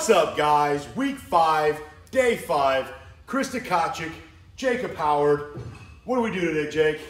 What's up, guys? Week five, day five. Krista Kochik, Jacob Howard. What do we do today, Jake?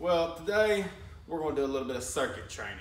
Well, today we're going to do a little bit of circuit training.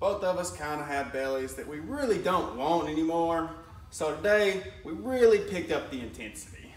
Both of us kind of have bellies that we really don't want anymore. So today we really picked up the intensity.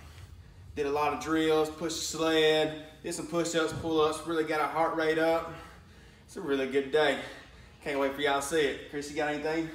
Did a lot of drills, push sled, did some push-ups, pull-ups, really got our heart rate up. It's a really good day. Can't wait for y'all to see it. Chris, you got anything?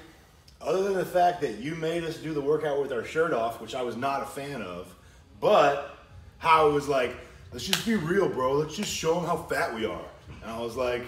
Other than the fact that you made us do the workout with our shirt off, which I was not a fan of, but how it was like, let's just be real, bro. Let's just show them how fat we are. And I was like,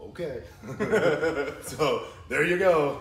okay. so there you go.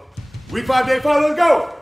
Week five, day five, let's go.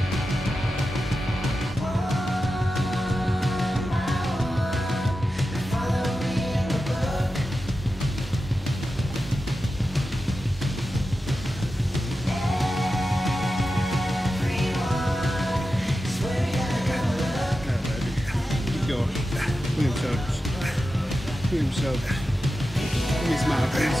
Look at him shoulders. Give me a smile, please.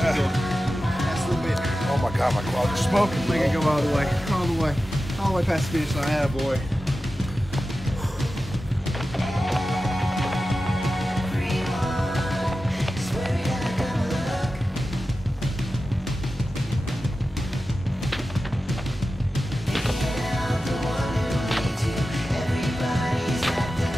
That's a little bit. Oh my God, my quads are smoking. Make it go all the way. All the way. All the way past the finish line. Yeah, boy.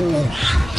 우 와!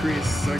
Chris, I